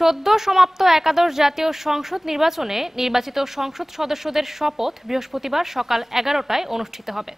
সদ্য সমাপ্ত একাদশ জাতীয় সংসদ নির্বাচনে নির্বাচিত সংসদ সদস্যদের শপথ বৃহস্পতিবার সকাল এগারোটায় অনুষ্ঠিত হবে।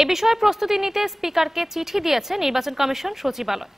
এ বিষয়ে প্রস্তুতি নিতে স্পিকারকে চিঠি দিয়েছে নির্বাচন কমিশন সচিবালয়।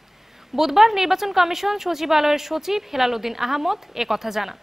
বুধবার নির্বাচন কমিশন সচিবালয়ের সচিব হেলালুদ্দিন আহমদ কথা জানান।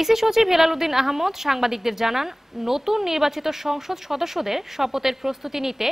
ইসি সচিব হেলালুদ্দিন আহমদ সাংবাদিকদের জানান, নতুন নির্বাচিত সংসদ সদস্যদের শপথের প্রস্তুতি নিতে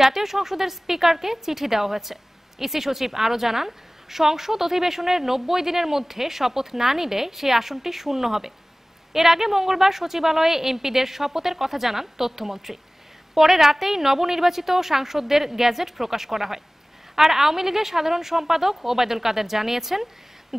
জাতীয় সংসদের স্পিকারকে চিঠি দেওয়া হয়েছে। ইসি সচিব আরও জানান সংসদ অধিবেশনের নব্বই দিনের মধ্যে শপথ না নিলে সেই আসনটি শূন্য হবে। এর আগে মঙ্গলবার সচিবালয়ে এমপিদের শপথের কথা জানান তথ্যমন্ত্রী। পরে রাতেই নবনির্বাচিত সাংসদদের গ্যাজেট প্রকাশ করা হয়। আর আওয়ামী লীগের সাধারণ সম্পাদক ওবায়দুল কাদের জানিয়েছেন,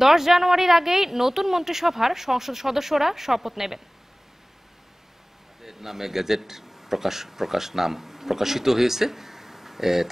দশ জানুয়ারির আগেই নতুন মন্ত্রিসভার সংসদ সদস্যরা শপথ নেবেন। নামে গেজেট প্রকাশ প্রকাশ নাম প্রকাশিত হয়েছে।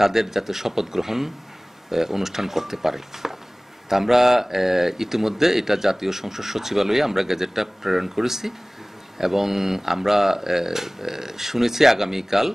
তাদের যাতে শপথ গ্রহণ অনুষ্ঠান করতে পারে। তা আমরা ইতিমধ্যে এটা জাতীয় সংসদ সচিবালয়ে আমরা গেজেটটা প্রেরণ করেছি এবং আমরা শুনেছি আগামীকাল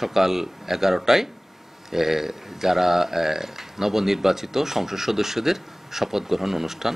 সকাল এগারোটায় যারা নবনির্বাচিত সংসদ সদস্যদের শপথ গ্রহণ অনুষ্ঠান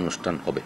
অনুষ্ঠান হবে।